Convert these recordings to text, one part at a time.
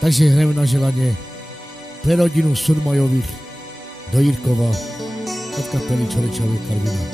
Takže hrajeme na želaně pre rodinu Surmajových do Jirkova od kapely Čorečovej Karvina.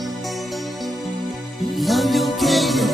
Hlavňu kejde,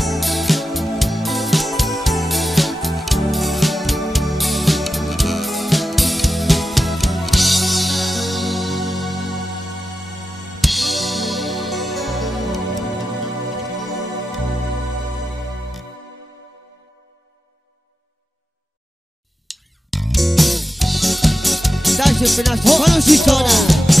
siempre conocí oh.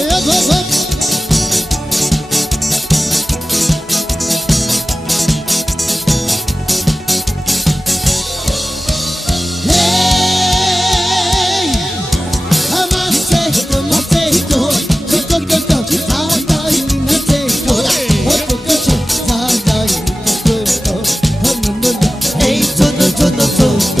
for the folks.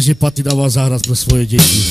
takže Paty dává zahrát pro svoje děti.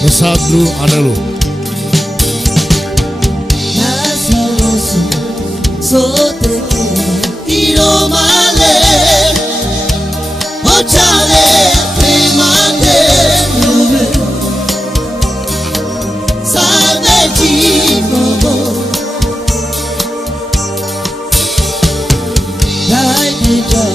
Pro Sádru a Nelu. Sabe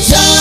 Jesus.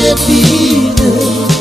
bebida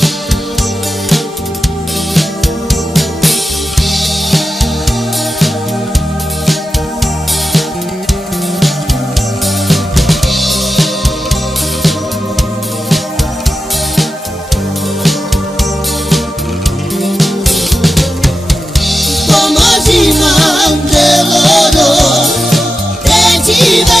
baby.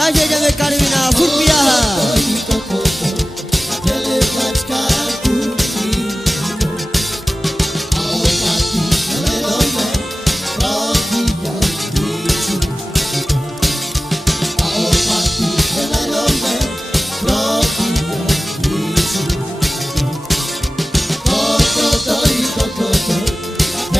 Talle de Carmina, Furpiaja.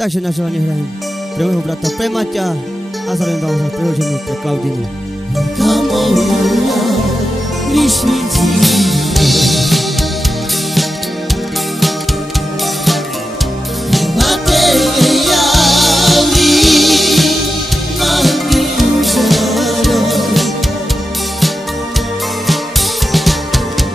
Takže na želaně hrajím pro mého brata Premaťa a zároveň vám za pro ženu, pro Klaudinu. Kamoja, když mi cíl.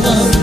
voltando